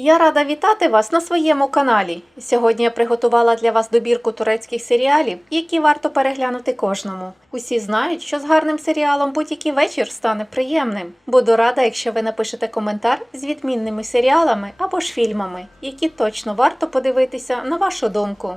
Я рада вітати вас на своєму каналі. Сьогодні я приготувала для вас добірку турецьких серіалів, які варто переглянути кожному. Усі знають, що з гарним серіалом будь-який вечір стане приємним. Буду рада, якщо ви напишете коментар з відмінними серіалами або ж фільмами, які точно варто подивитися на вашу думку.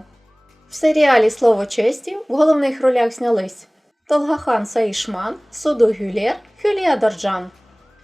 В серіалі Слово честі в головних ролях знялись Толгахан Саїшман, Суду Гюлєр, Хюлія Дарджан.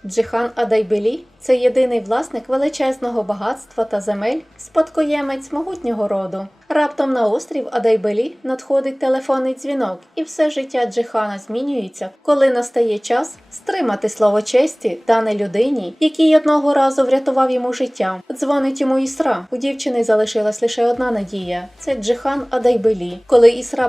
Джихан Адайбелі це єдиний власник величезного багатства та земель, спадкоємець могутнього роду. Раптом на острів Адайбелі надходить телефонний дзвінок, і все життя Джихана змінюється, коли настає час стримати слово честі дане людині, який одного разу врятував йому життя. Дзвонить йому Ісра. У дівчини залишилась лише одна надія це Джихан Адайбелі. Коли Ісра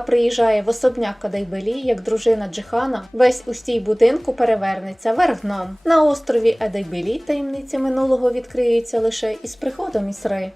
приїжджає в особняк Адайбелі, як дружина Джихана, весь устій будинку перевернеться вверх дном. На острові Адайбелі таємниця минулого відкриється лише із приходом Ісри.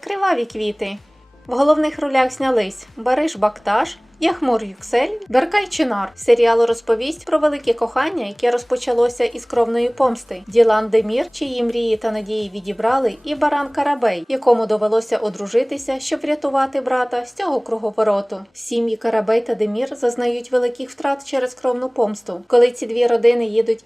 Криваві квіти. В головних ролях знялись Бариш Бакташ, Яхмур Юксель, Беркай Чинар. Серіал розповість про велике кохання, яке розпочалося із кровної помсти. Ділан Демір, чиї мрії та надії відібрали, і Баран Карабей, якому довелося одружитися, щоб врятувати брата з цього круговороту. Сім'ї Карабей та Демір зазнають великих втрат через кровну помсту. Коли ці дві родини їдуть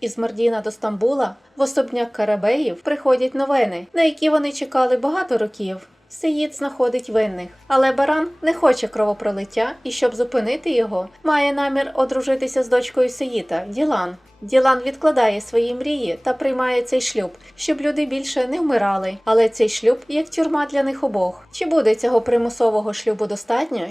із Мардіна до Стамбула, в особняк Карабеїв приходять новини, на які вони чекали багато років. Сеїд знаходить винних, але баран не хоче кровопролиття і, щоб зупинити його, має намір одружитися з дочкою Сеїта Ділан. Ділан відкладає свої мрії та приймає цей шлюб, щоб люди більше не вмирали. Але цей шлюб як тюрма для них обох. Чи буде цього примусового шлюбу достатньо,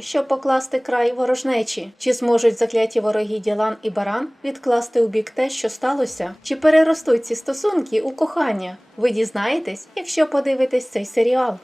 щоб покласти край ворожнечі? Чи зможуть закляті вороги Ділан і Баран відкласти у бік те, що сталося? Чи переростуть ці стосунки у кохання? Ви дізнаєтесь, якщо подивитесь цей серіал.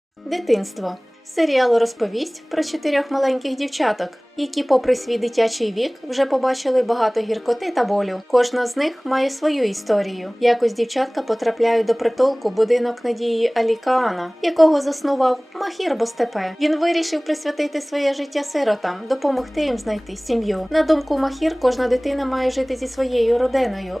Дитинство. Серіал розповість про чотирьох маленьких дівчаток, які, попри свій дитячий вік, вже побачили багато гіркоти та болю. Кожна з них має свою історію. Якось дівчатка потрапляють до притулку будинок надії Алі Каана, якого заснував Махір Бостепе. Він вирішив присвятити своє життя сиротам, допомогти їм знайти сім'ю. На думку Махір, кожна дитина має жити зі своєю родиною,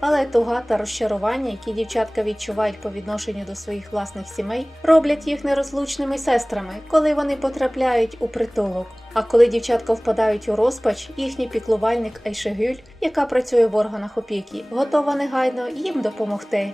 але туга та розчарування, які дівчатка відчувають по відношенню до своїх власних сімей, роблять їх нерозлучними сестрами, коли вони потрапляють у притулок. А коли дівчатка впадають у розпач, їхній піклувальник Айшегюль, яка працює в органах опіки, готова негайно їм допомогти.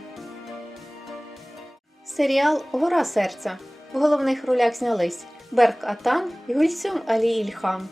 Серіал Гора серця. В головних ролях знялись Берк Атан і Гульсюм Алі Ільхам.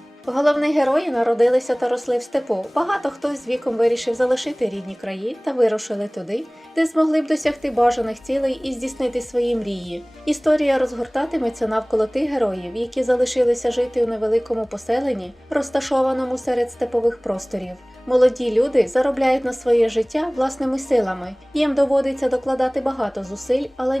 Головні герої народилися та росли в степу. Багато хто з віком вирішив залишити рідні краї та вирушили туди, де змогли б досягти бажаних цілей і здійснити свої мрії. Історія розгортатиметься навколо тих героїв, які залишилися жити у невеликому поселенні, розташованому серед степових просторів. Молоді люди заробляють на своє життя власними силами. Їм доводиться докладати багато зусиль, але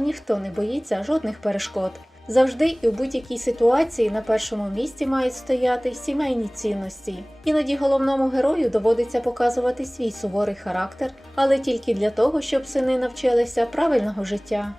ніхто не боїться жодних перешкод. Завжди і в будь-якій ситуації на першому місці мають стояти сімейні цінності. Іноді головному герою доводиться показувати свій суворий характер, але тільки для того, щоб сини навчилися правильного життя.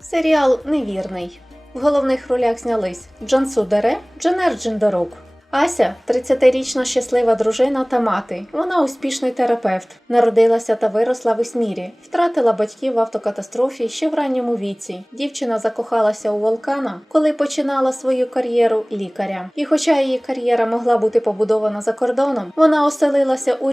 Серіал Невірний. В головних ролях знялись Джансу Дере, Джанер Джиндарук. Ася 30-річна щаслива дружина та мати. Вона успішний терапевт. Народилася та виросла в Ісмірі. Втратила батьків в автокатастрофі ще в ранньому віці. Дівчина закохалася у Волкана, коли починала свою кар'єру лікаря. І хоча її кар'єра могла бути побудована за кордоном, вона оселилася у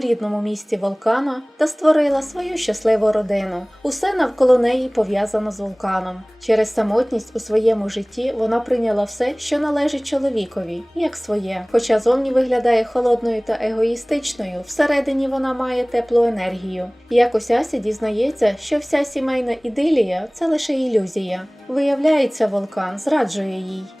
рідному місті Волкана та створила свою щасливу родину. Усе навколо неї пов'язано з вулканом. Через самотність у своєму житті вона прийняла все, що належить чоловікові, як своє. Хоча зовні виглядає холодною та егоїстичною, всередині вона має теплу енергію. Якось Ася дізнається, що вся сімейна ідилія це лише ілюзія. Виявляється, вулкан зраджує їй.